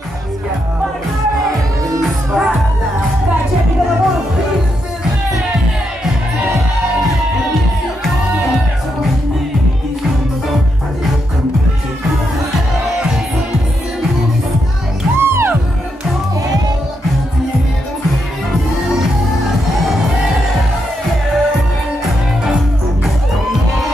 Yeah.